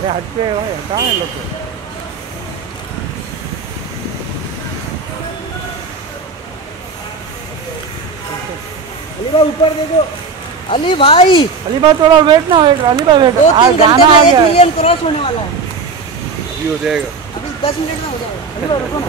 अरे हट पे है भाई कहाँ है लोग? अली भाई ऊपर देखो। अली भाई। अली भाई थोड़ा वेट ना वेट अली भाई वेट दो आज गाना आ गया है। मिलियन क्रॉस होने वाला है। अभी हो जाएगा। अभी दस मिनट में हो जाएगा। अली भाई रुको ना।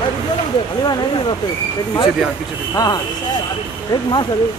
अली भाई नहीं नहीं एक पीछे ध्यान पीछे ध्यान। हाँ हाँ। एक मास अली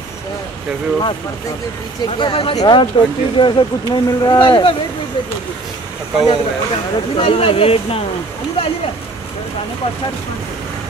कैसे हो? मास पीछे क्या है टोपी जैसे कुछ नहीं मिल रहा अली है। हूँ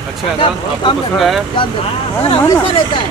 अच्छा अच्छा है ना? आपको पसंद आया? दो सर हमेशा रहता है।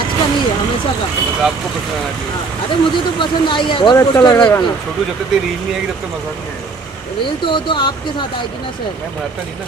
आज का नहीं है हमेशा का। बस आपको पसंद आना चाहिए अरे मुझे तो पसंद आई है बहुत अच्छा लग रहा है छोटू जब तक रील नहीं आएगी तब तक मज़ा नहीं आएगा। रील तो तो आपके साथ आएगी ना सर। मैं मरता नहीं ना।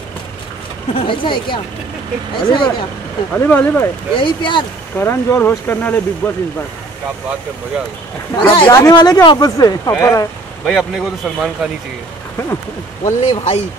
ऐसा है क्या? ऐसा है भाई क्या? अली भाई अली भाई यही प्यार। करण ज़ोर होस्ट करने वाले बिग बॉस इस बार। क्या आप बात कर मज़ा आ गया। जाने वाले क्या वापस से? ऑफ़र है। भाई अपने को तो सलमान खान ही चाहिए। बोल भाई।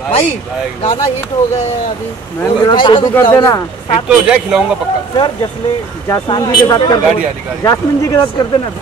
भाई भाई गाना हिट हो गया है अभी। मैम तो कर देना। हिट तो हो जाए खिलाऊँगा पक्का। सर जसले जासमीन जी के साथ कर देना जासमीन जी के साथ कर देना।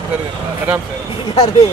आराम से। अरे